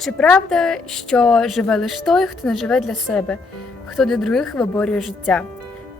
Чи правда, що живе лише той, хто не живе для себе, хто для других виборює життя?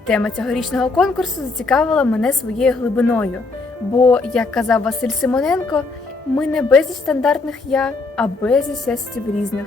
Тема цьогорічного конкурсу зацікавила мене своєю глибиною, бо, як казав Василь Симоненко, ми не безліч стандартних я, а безліч всесвітів різних.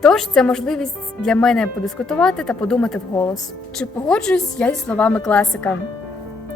Тож це можливість для мене подискутувати та подумати вголос. Чи погоджуюсь я зі словами класика?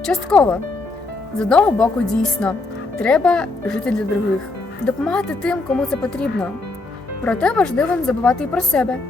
Частково. З одного боку, дійсно, треба жити для других, допомагати тим, кому це потрібно. Проте важливо не забувати і про себе,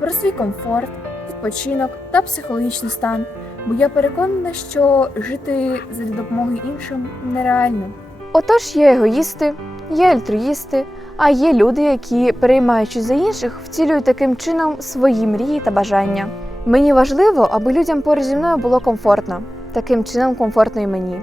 про свій комфорт, відпочинок та психологічний стан, бо я переконана, що жити за допомоги іншим нереально. Отож, є егоїсти, є альтруїсти, а є люди, які, переймаючись за інших, втілюють таким чином свої мрії та бажання. Мені важливо, аби людям поруч зі мною було комфортно, таким чином комфортно і мені.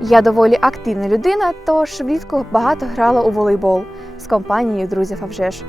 Я доволі активна людина, тож влітку багато грала у волейбол з компанією друзів а вже ж.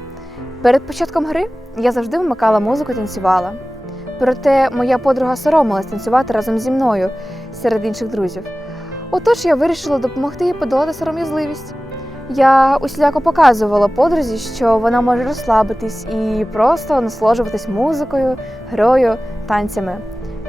Перед початком гри я завжди вмикала музику і танцювала. Проте моя подруга соромилась танцювати разом зі мною серед інших друзів. Отож я вирішила допомогти їй подолати сором'язливість. Я усіляко показувала подрузі, що вона може розслабитись і просто насолоджуватись музикою, грою, танцями.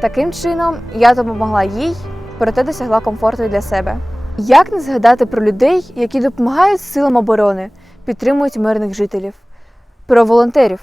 Таким чином я допомогла їй, проте досягла комфорту для себе. Як не згадати про людей, які допомагають силам оборони, підтримують мирних жителів, про волонтерів?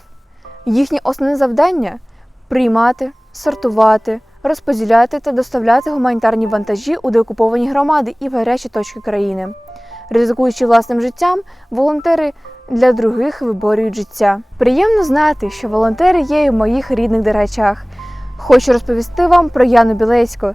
Їхнє основне завдання приймати, сортувати, розподіляти та доставляти гуманітарні вантажі у деокуповані громади і в гарячі точки країни. Ризикуючи власним життям, волонтери для других виборюють життя. Приємно знати, що волонтери є і в моїх рідних дергачах. Хочу розповісти вам про Яну Білецьку.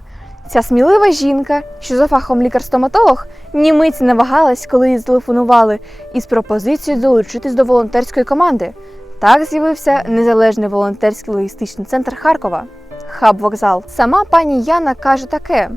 Ця смілива жінка, що за фахом лікар-стоматолог, ні миті не вагалась, коли їй зателефонували із пропозицією долучитись до волонтерської команди. Так з'явився незалежний волонтерський логістичний центр Харкова хаб вокзал. Сама пані Яна каже таке: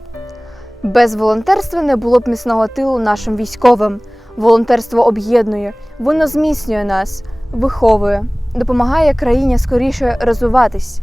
без волонтерства не було б міцного тилу нашим військовим. Волонтерство об'єднує, воно зміцнює нас, виховує, допомагає країні скоріше розвиватись.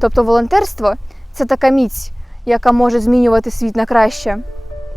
Тобто волонтерство це така міць, яка може змінювати світ на краще.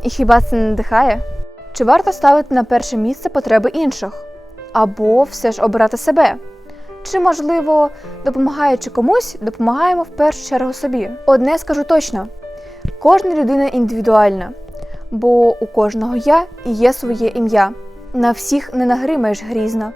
І хіба це не надихає? Чи варто ставити на перше місце потреби інших? Або все ж обирати себе? Чи, можливо, допомагаючи комусь, допомагаємо в першу чергу собі? Одне скажу точно: кожна людина індивідуальна, бо у кожного я і є своє ім'я. На всіх не нагримаєш грізно.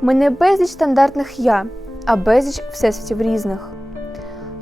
Ми не безліч стандартних я, а безліч всесвітів різних.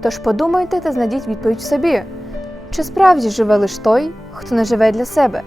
Тож подумайте та знайдіть відповідь собі: чи справді живе лише той, хто не живе для себе,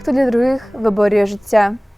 хто для других виборює життя?